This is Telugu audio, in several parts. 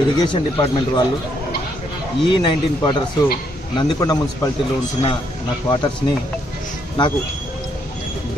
ఇరిగేషన్ డిపార్ట్మెంట్ వాళ్ళు ఈ నైన్టీన్ క్వార్టర్స్ నందికొండ మున్సిపాలిటీలో ఉంటున్న నా క్వార్టర్స్ని నాకు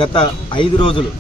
గత ఐదు రోజులు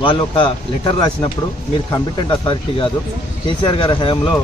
వాళ్ళు ఒక లెటర్ రాసినప్పుడు మీరు కంపిటెంట్ అథారిటీ కాదు కేసీఆర్ గారి హయాంలో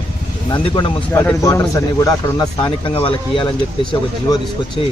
నందికొండ మున్సిపాలిటీ క్వార్టర్స్ అన్ని కూడా అక్కడ ఉన్న స్థానికంగా వాళ్ళకి ఇవ్వాలని చెప్పేసి ఒక జీవో తీసుకొచ్చి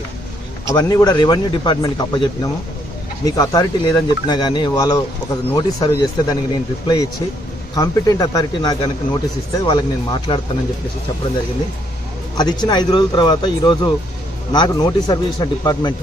అవన్నీ కూడా రెవెన్యూ డిపార్ట్మెంట్కి అప్పచెప్పినాము మీకు అథారిటీ లేదని చెప్పినా కానీ వాళ్ళు ఒక నోటీస్ సర్వ్ చేస్తే దానికి నేను రిప్లై ఇచ్చి కాంపిటెంట్ అథారిటీ నాకు కనుక నోటీస్ ఇస్తే వాళ్ళకి నేను మాట్లాడతానని చెప్పేసి చెప్పడం జరిగింది. అది ఇచ్చిన ఐదు రోజుల తర్వాత ఈరోజు నాకు నోటీస్ సర్వ్ చేసిన డిపార్ట్మెంట్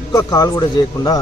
ఒక్క కాల్ కూడా చేయకుండా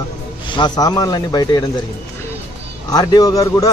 నా సామాన్లన్నీ బయట వేయడం జరిగింది. ఆర్డీఓ గారు కూడా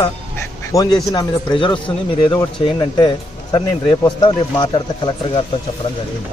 ఫోన్ చేసి నా మీద ప్రెషర్ వస్తుంది మీరు ఏదో ఒకటి చేయండి అంటే సార్ నేను రేపు వస్తా రేపు మాట్లాడితే కలెక్టర్ గారితో చెప్పడం జరిగింది.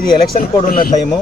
ఇది ఎలక్షన్ కోడ్ ఉన్న టైము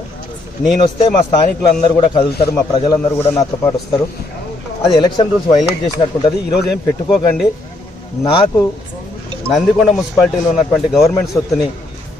నేను వస్తే మా స్థానికులందరూ కూడా కదులుతారు మా ప్రజలందరూ కూడా నాతో పాటు వస్తారు. అది ఎలక్షన్ రూల్స్ వైలేట్ చేసినట్టు ఉంటుంది. ఈరోజు ఏం పెట్టుకోకండి. నాకు నందికొండ మున్సిపాలిటీలో ఉన్నటువంటి గవర్నమెంట్ సొత్తుని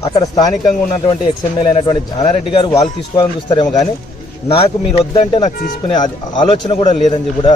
అక్కడ స్థానికంగా ఉన్నటువంటి ఎక్స్ఎమ్మెల్యే అయినటువంటి జానారెడ్డి గారు వాళ్ళు తీసుకోవాలని చూస్తారేమో కానీ నాకు మీరు వద్దంటే నాకు తీసుకునే ఆలోచన కూడా లేదని కూడా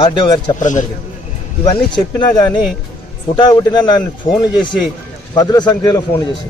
ఆర్డీఓ గారు చెప్పడం జరిగింది. ఇవన్నీ చెప్పినా కానీ హుటాహుటిన నన్ను ఫోన్లు చేసి పదుల సంఖ్యలో ఫోన్లు చేసి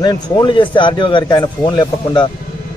నేను ఫోన్లు చేస్తే ఆర్డీఓ గారికి ఆయన ఫోన్ లేపకుండా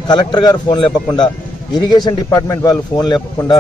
కలెక్టర్ గారు ఫోన్ లేపకుండా ఇరిగేషన్ డిపార్ట్మెంట్ వాళ్ళు ఫోన్ లేపకుండా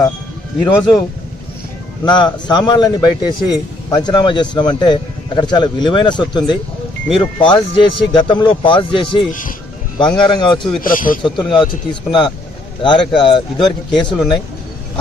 ఈరోజు నా సామాన్లన్నీ బయటేసి పంచనామా చేస్తున్నామంటే అక్కడ చాలా విలువైన సొత్తు ఉంది మీరు పాస్ చేసి గతంలో పాస్ చేసి బంగారం కావచ్చు ఇతర సొత్తులు కావచ్చు తీసుకున్న ఆరక ఇదివరకు కేసులు ఉన్నాయి.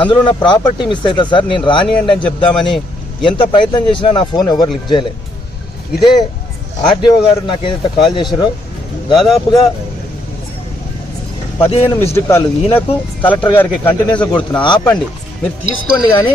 అందులో నా ప్రాపర్టీ మిస్ అవుతుంది సార్ నేను రానియండి అని చెప్దామని ఎంత ప్రయత్నం చేసినా నా ఫోన్ ఎవరు లిఫ్ట్ చేయలేదు ఇదే ఆర్డీఓ గారు నాకు ఏదైతే కాల్ చేశారో దాదాపుగా పదిహేను మిస్డ్ కాల్ ఈయనకు కలెక్టర్ గారికి కంటిన్యూస్గా కొడుతున్నా. ఆపండి. మీరు తీసుకోండి కానీ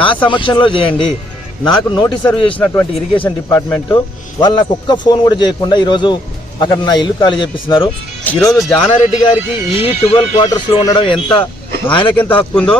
నా సమక్షంలో చేయండి. నాకు నోటీస్ సర్వ్ చేసినటువంటి ఇరిగేషన్ డిపార్ట్మెంట్ వాళ్ళు నాకు ఒక్క ఫోన్ కూడా చేయకుండా ఈరోజు అక్కడ నా ఇల్లు ఖాళీ చేపిస్తున్నారు. ఈరోజు జానారెడ్డి గారికి ఈ ట్వెల్వ్ క్వార్టర్స్లో ఉండడం ఎంత ఆయనకెంత హక్కు ఉందో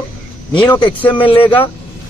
నేను ఒక ఎక్స్ఎమ్మెల్యేగా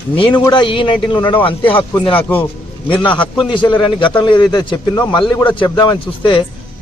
నేను కూడా ఈ నైన్టీన్లో ఉండడం అంతే హక్కు ఉంది నాకు. మీరు నా హక్కును తీసేయలేరని గతంలో ఏదైతే చెప్పిందో మళ్ళీ కూడా చెప్దామని చూస్తే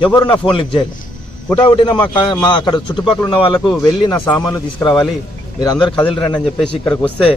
ఎవరు నా ఫోన్ లిఫ్ట్ చేయలేదు హుటాహుటిన మా కా- మా అక్కడ చుట్టుపక్కల ఉన్న వాళ్ళకు వెళ్ళి నా సామాన్లు తీసుకురావాలి. మీరు అందరు కదిలిరండి అని చెప్పేసి ఇక్కడికి వస్తే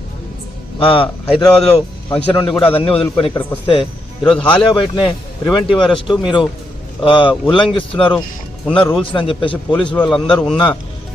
మా హైదరాబాద్లో ఫంక్షన్ ఉండి కూడా అదన్నీ వదులుకొని ఇక్కడికి వస్తే ఈరోజు హాలియా బయటనే ప్రివెంటివ్ అరెస్టు మీరు ఉల్లంఘిస్తున్నారు ఉన్న రూల్స్ అని చెప్పేసి పోలీసులు వాళ్ళందరూ ఉన్న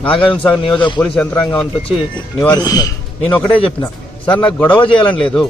నాగార్జున సాగర్ నియోజక పోలీస్ యంత్రాంగం అంతా వచ్చి నివారిస్తున్నారు. నేను ఒకటే చెప్పిన సార్ నాకు గొడవ చేయాలని లేదు.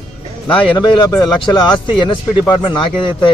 నా ఎనభై లక్షల ఆస్తి ఎన్ఎస్పి డిపార్ట్మెంట్ నాకేదైతే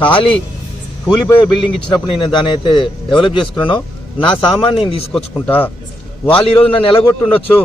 ఖాళీ కూలిపోయే బిల్డింగ్ ఇచ్చినప్పుడు నేను దాని అయితే డెవలప్ చేసుకున్నానో నా సామాన్ నేను తీసుకొచ్చుకుంటా. వాళ్ళు ఈరోజు నన్ను ఎలగొట్టుండొచ్చు.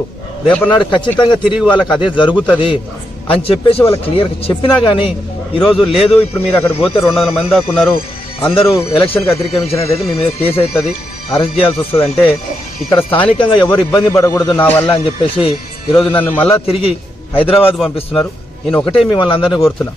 రేపన్నాడు ఖచ్చితంగా తిరిగి వాళ్ళకి అదే జరుగుతుంది అని చెప్పేసి వాళ్ళకి క్లియర్గా చెప్పినా కానీ ఈరోజు లేదు. ఇప్పుడు మీరు అక్కడ పోతే రెండు వందల మంది దాకా ఉన్నారు. అందరూ ఎలక్షన్కి అతిక్రమించినట్టయితే మీ మీద కేసు అవుతుంది అరెస్ట్ చేయాల్సి వస్తుంది అంటే ఇక్కడ స్థానికంగా ఎవరు ఇబ్బంది పడకూడదు నా వల్ల అని చెప్పేసి ఈరోజు నన్ను మళ్ళా తిరిగి హైదరాబాద్ పంపిస్తున్నారు. నేను ఒకటే మిమ్మల్ని అందరినీ కోరుతున్నా.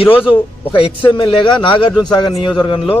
ఈరోజు ఒక ఎక్స్ఎమ్మెల్యేగా నాగార్జున సాగర్ నియోజకవర్గంలో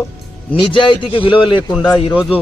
నిజాయితీకి విలువ లేకుండా ఈరోజు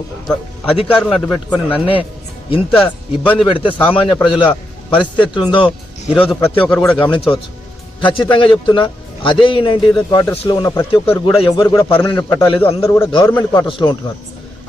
అధికారులను అడ్డుపెట్టుకొని నన్నే ఇంత ఇబ్బంది పెడితే సామాన్య ప్రజల పరిస్థితి ఎట్లుందో ఈరోజు ప్రతి ఒక్కరు కూడా గమనించవచ్చు. ఖచ్చితంగా చెప్తున్నా అదే ఈ నైన్టీన్ క్వార్టర్స్లో ఉన్న ప్రతి ఒక్కరు కూడా ఎవరు కూడా పర్మనెంట్ పట్టాలేదు అందరూ కూడా గవర్నమెంట్ క్వార్టర్స్లో ఉంటున్నారు.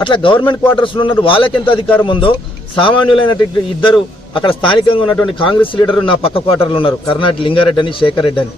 అట్లా గవర్నమెంట్ క్వార్టర్స్లో ఉన్నారు వాళ్ళకి ఎంత అధికారం ఉందో సామాన్యులైనటువంటి ఇద్దరు అక్కడ స్థానికంగా ఉన్నటువంటి కాంగ్రెస్ లీడర్ నా పక్క క్వార్టర్లో ఉన్నారు కర్ణాటక లింగారెడ్డి అని శేఖర్ రెడ్డి అని.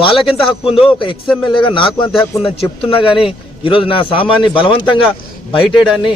వాళ్ళకెంత హక్కు ఉందో ఒక ఎక్స్ఎమ్మెల్యేగా నాకు అంత హక్కు ఉందని చెప్తున్నా కానీ ఈరోజు నా సామాన్ని బలవంతంగా బయటేయడాన్ని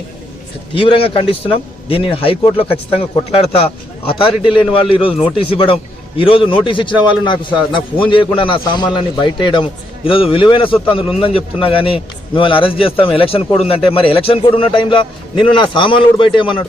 తీవ్రంగా ఖండిస్తున్నాం. దీనిని హైకోర్టులో ఖచ్చితంగా కొట్లాడతా. అథారిటీ లేని వాళ్ళు ఈరోజు నోటీస్ ఇవ్వడం. ఈరోజు నోటీస్ ఇచ్చిన వాళ్ళు నాకు స- నాకు ఫోన్ చేయకుండా నా సామాన్లన్నీ బయటేయడం. ఈరోజు విలువైన సొత్తు అందులో ఉందని చెప్తున్నా కానీ మిమ్మల్ని అరెస్ట్ చేస్తాం. ఎలక్షన్ కోడ్ ఉందంటే మరి ఎలక్షన్ కోడ్ ఉన్న టైంలో నేను నా సామాన్లు కూడా బయటేయమన్నాడు.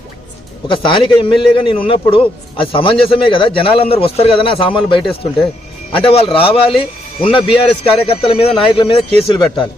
ఒక స్థానిక ఎమ్మెల్యేగా నేను ఉన్నప్పుడు అది సమంజసమే కదా. జనాలందరూ వస్తారు కదా నా సామాన్లు బయటేస్తుంటే. అంటే వాళ్ళు రావాలి ఉన్న బీఆర్ఎస్ కార్యకర్తల మీద నాయకుల మీద కేసులు పెట్టాలి.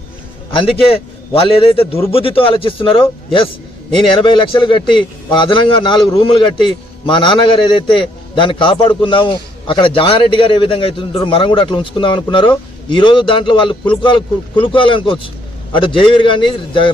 అందుకే వాళ్ళు ఏదైతే దుర్బుద్ధితో ఆలోచిస్తున్నారో ఎస్ నేను ఎనభై లక్షలు కట్టి మా అదనంగా నాలుగు రూములు కట్టి మా నాన్నగారు ఏదైతే దాన్ని కాపాడుకుందాము అక్కడ జానారెడ్డి గారు ఏ విధంగా అవుతుంటారో మనం కూడా అట్లా ఉంచుకుందాం అనుకున్నారో ఈరోజు దాంట్లో వాళ్ళు కులుకోవాలి కులుకోవాలనుకోవచ్చు అటు జయవీర్ కానీ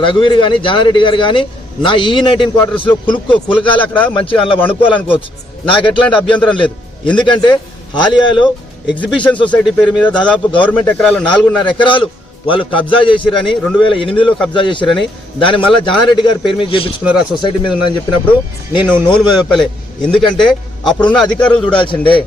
రఘువీర్ కానీ జానారెడ్డి గారు కానీ నా ఈ నైన్టీన్ క్వార్టర్స్లో కులుక్కో కులకాలు అక్కడ మంచిగా అందులో అనుకోవాలనుకోవచ్చు నాకు ఎట్లాంటి అభ్యంతరం లేదు. ఎందుకంటే హాలియాలో ఎగ్జిబిషన్ సొసైటీ పేరు మీద దాదాపు గవర్నమెంట్ ఎకరాలు నాలుగున్నర ఎకరాలు వాళ్ళు కబ్జా చేసిరని రెండు వేల ఎనిమిదిలో కబ్జా చేసిరని దాని మళ్ళీ జానారెడ్డి గారి పేరు మీద చేపించుకున్నారు ఆ సొసైటీ మీద ఉందని చెప్పినప్పుడు నేను నోలు చెప్పలే ఎందుకంటే అప్పుడున్న అధికారులు చూడాల్సిండే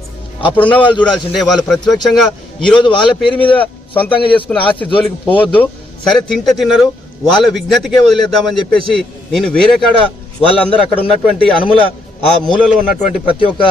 అప్పుడున్న వాళ్ళు చూడాల్సిందే. వాళ్ళు ప్రత్యక్షంగా ఈరోజు వాళ్ళ పేరు మీద సొంతంగా చేసుకున్న ఆస్తి జోలికి పోవద్దు. సరే తింటే తిన్నారు. వాళ్ళ విజ్ఞతకే వదిలేద్దామని చెప్పేసి నేను వేరే కాడ వాళ్ళందరూ అక్కడ ఉన్నటువంటి అనుముల ఆ మూలలో ఉన్నటువంటి ప్రతి ఒక్క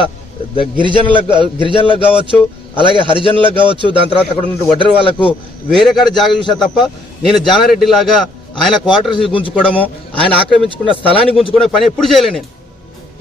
గిరిజనులకు గిరిజనులకు కావచ్చు అలాగే హరిజనులకు కావచ్చు దాని తర్వాత అక్కడ ఉన్న వడ్డరి వాళ్ళకు వేరే కాడ జాగ చూసా తప్ప నేను జానారెడ్డి లాగా ఆయన క్వార్టర్స్ గుంజుకోవడము ఆయన ఆక్రమించుకున్న స్థలాన్ని గుంజుకునే పని ఎప్పుడు చేయలే నేను.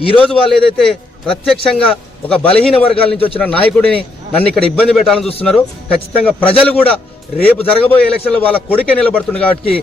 ఈరోజు వాళ్ళు ఏదైతే ప్రత్యక్షంగా ఒక బలహీన వర్గాల నుంచి వచ్చిన నాయకుడిని నన్ను ఇక్కడ ఇబ్బంది పెట్టాలని చూస్తున్నారు ఖచ్చితంగా ప్రజలు కూడా రేపు జరగబోయే ఎలక్షన్లో వాళ్ళ కొడుకే నిలబడుతుంది కాబట్టి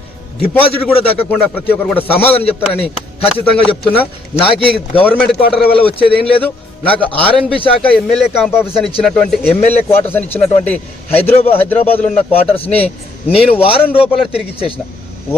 డిపాజిట్ కూడా దక్కకుండా ప్రతి ఒక్కరు కూడా సమాధానం చెప్తారని ఖచ్చితంగా చెప్తున్నా. నాకు ఈ గవర్నమెంట్ క్వార్టర్ వల్ల వచ్చేది ఏం లేదు. నాకు ఆర్ఎన్బి శాఖ ఎమ్మెల్యే క్యాంప్ ఆఫీస్ అని ఇచ్చినటువంటి ఎమ్మెల్యే క్వార్టర్స్ అని ఇచ్చినటువంటి హైదరాబాద్ హైదరాబాద్లో ఉన్న క్వార్టర్స్ని నేను వారం రూపాయల తిరిగి ఇచ్చేసిన.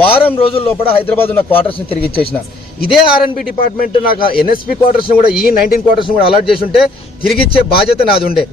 వారం రోజుల లోపల హైదరాబాద్ ఉన్న క్వార్టర్స్ని తిరిగి ఇచ్చేసిన. ఇదే ఆర్ఎన్బి డిపార్ట్మెంట్ నాకు ఎన్ఎస్పి క్వార్టర్స్ని కూడా ఈ నైన్టీన్ క్వార్టర్స్ని కూడా అలాట్ చేసి ఉంటే తిరిగి ఇచ్చే బాధ్యత నాది ఉండే.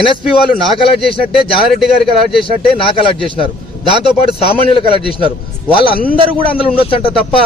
ఎన్ఎస్పి వాళ్ళు నాకు అలాట్ చేసినట్టే జానారెడ్డి గారికి అలాట్ చేసినట్టే నాకు అలాట్ చేసినారు. దాంతోపాటు సామాన్యులకు అలాట్ చేసినారు. వాళ్ళందరూ కూడా అందులో ఉండొచ్చంట తప్ప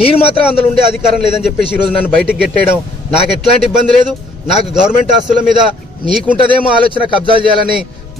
నేను మాత్రం అందులో ఉండే అధికారం లేదని చెప్పేసి ఈరోజు నన్ను బయటికి గెట్టేయడం నాకు ఎట్లాంటి ఇబ్బంది లేదు. నాకు గవర్నమెంట్ ఆస్తుల మీద నీకుంటదేమో ఆలోచన కబ్జాలు చేయాలని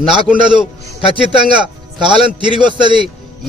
నాకుండదు. ఖచ్చితంగా కాలం తిరిగి వస్తుంది.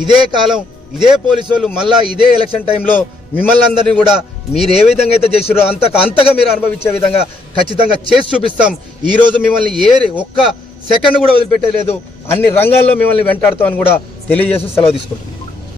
ఇదే కాలం ఇదే పోలీసు వాళ్ళు మళ్ళా ఇదే ఎలక్షన్ టైంలో మిమ్మల్ని అందరినీ కూడా మీరు ఏ విధంగా అయితే చేసారో అంత అంతగా మీరు అనుభవించే విధంగా ఖచ్చితంగా చేసి చూపిస్తాం. ఈరోజు మిమ్మల్ని ఏ ఒక్క సెకండ్ కూడా వదిలిపెట్టలేదు. అన్ని రంగాల్లో మిమ్మల్ని వెంటాడుతామని కూడా తెలియజేసి సెలవు తీసుకుంటాం